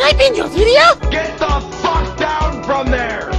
Can I be in your video? Get the fuck down from there!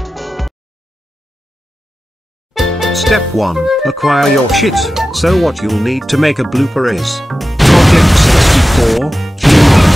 Step 1. Acquire your shit. So what you'll need to make a blooper is Project 64, Gmod.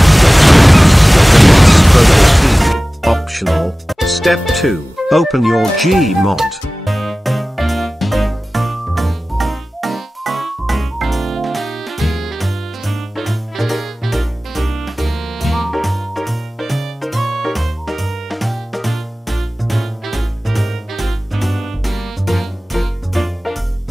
Optional. Step 2. Open your Gmod.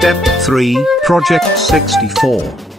Step 3. Project 64.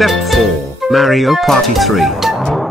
Step 4. Mario Party 3.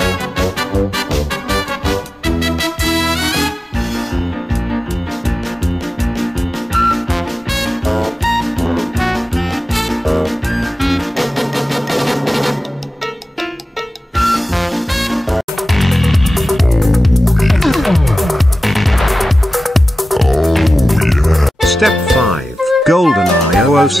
Final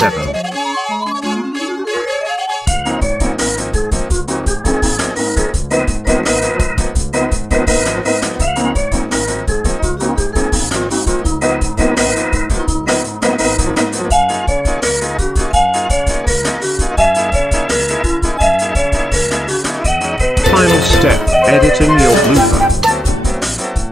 step, editing your blooper.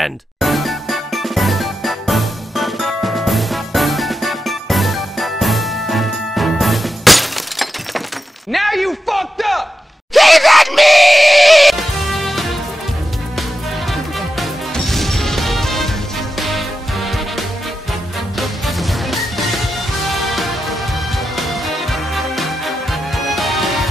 End.